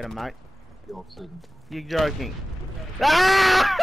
Get him, mate. You're joking. Ah!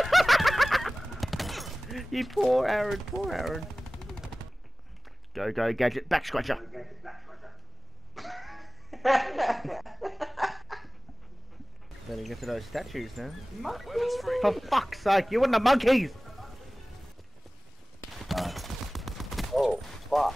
you poor Aaron, poor Aaron. Go, go, gadget, back scratcher. Better get to those statues now. For fuck's sake, you want the monkeys! Oh, fuck.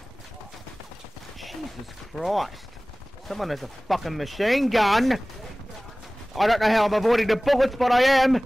Jesus Christ. Someone has a fucking machine gun! I don't know how I'm avoiding the bullets, but I am! 54i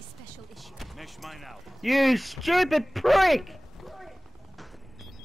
special issue. Mesh mine out. You stupid prick!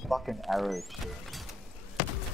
Fucking arrow shit.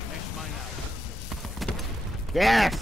Mesh mine out. Yes!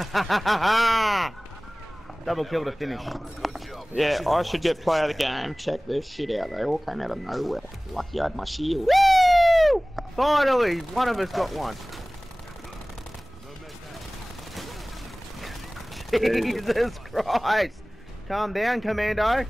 Double kill to finish. Yeah, I should get play of the game. Check this shit out. They all came out of nowhere. Lucky I had my shield. Woo! Finally, one of us got one. Jesus Christ! Calm down, Commando.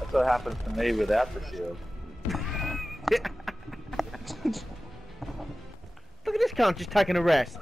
That's what happens to me without the shield. Look at this cunt just taking a rest.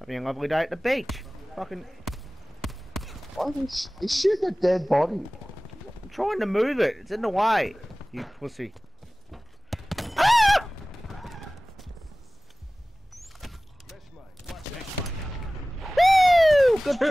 Having a lovely day at the beach. Fucking Why is he's shooting a dead body? I'm trying to move it. It's in the way. You pussy. Ah!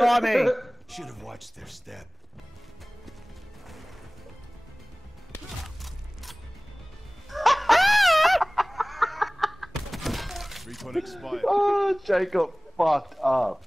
Woo! Good. Should have watched their step. Recon expired. Oh, Jacob fucked up.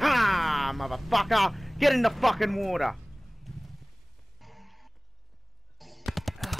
Ah, motherfucker! Get in the fucking water.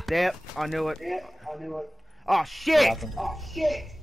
There, I knew it. There, I knew it. Oh shit! Oh shit!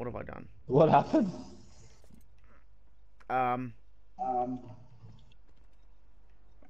What have I done? What happened? Um, Um.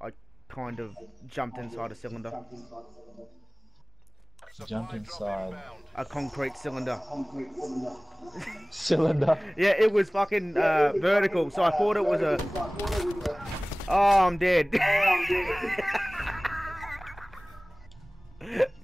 I kind of jumped inside a cylinder, Jumped inside. a concrete cylinder. Cylinder. Yeah, it was fucking uh, vertical, so I thought it was a. Oh, I'm dead.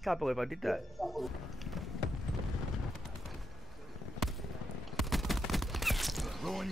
Can't believe I did that.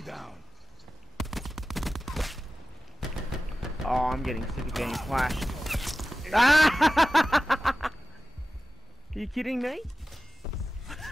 Down. Oh, I'm getting sick of getting flashed. Ah! Are you kidding me?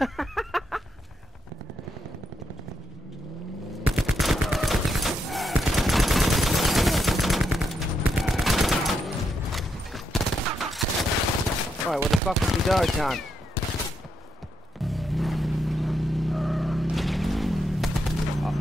Alright, where the fuck did you go, cunt?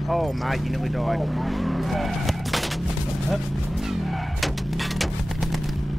Oh, oh, mate, you nearly died. Oh,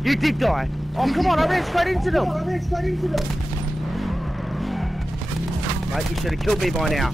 you did die! Oh, come on, I ran straight into them! Mate, you should have killed me by now.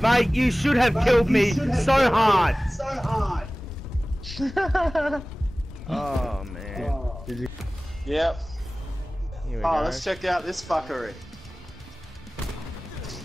Mate, you should have killed me so hard! Oh, man. Oh. Yep. Oh, go. let's check out this fuckery.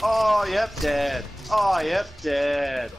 Oh, yep, dead. Oh, yep, dead.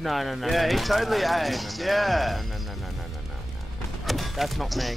No, no, no. Yeah, no, he no, totally no, aimed, no, no, yeah. No, no, no, no, no, no, no, no. That's not me.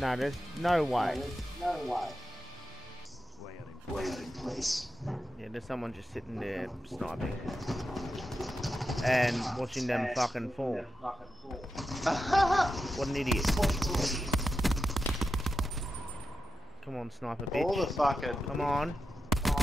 No, there's no way. No, way. Waiting, please. Yeah, there's someone just sitting there sniping. And watching them fucking fall. What an idiot. Come on, sniper All the fucking. Come on.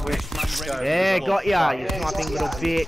Wish go Yeah, got ya, fuck. you sniping little bitch.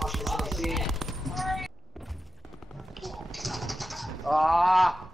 Ah!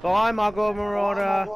Bye, Muggle Marauder.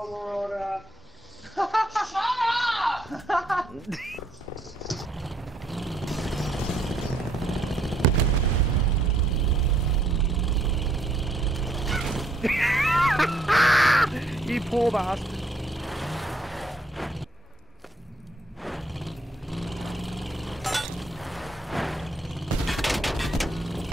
you poor bastard.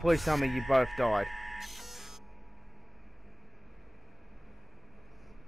please tell me you both died.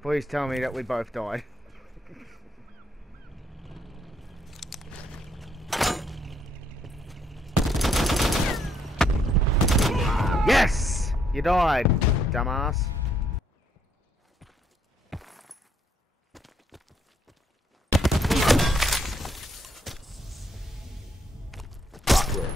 Please tell me that we both died. yes! You died, dumbass.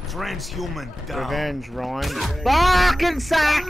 Transhuman down. Revenge, Ryan. Fucking sack!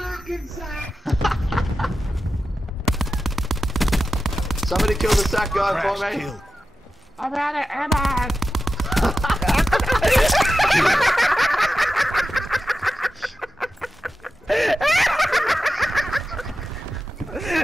Somebody kill the sack guy for Crash me. kill.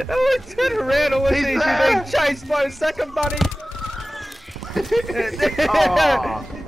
I turned around and was He's easy there. being chased by a second buddy. Oh.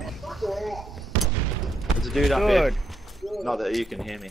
There's a dude up Good. here. Not that you can hear me.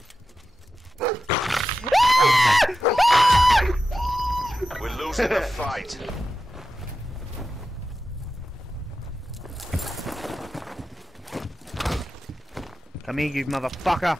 We're losing the fight. Come here, you motherfucker.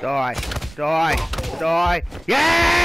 Die, die, die. Yeah!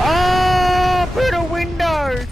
Oh, through the window.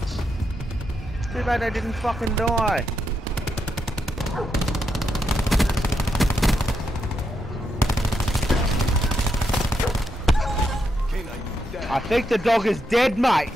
Too bad I didn't fucking die. I think the dog is dead, mate.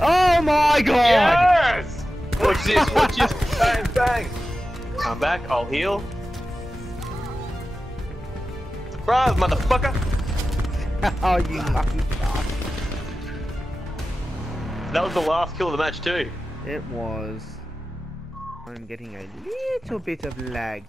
Oh my god! Yes! Watch this, watch this. Bang, bang. Come back, I'll heal. Surprise, motherfucker! oh, you lucky bastard. That was the last kill of the match too. It was. I'm getting a little bit of lag.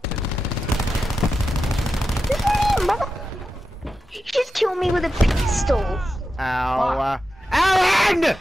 Mother... He just killed me with a pistol. Ow. uh, Alan!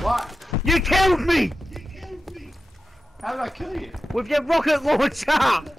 What? You killed me! How did I kill you? With your rocket launcher!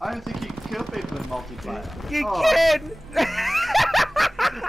I don't think you can kill people in multiplayer. You Oh. can!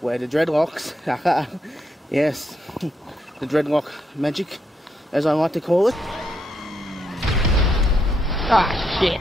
where the dreadlocks, yes, the dreadlock magic, as I like to call it. Ah, shit.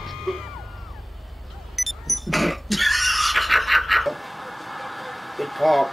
Good call.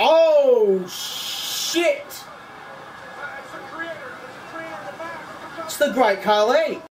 Oh shit! The Great Khali.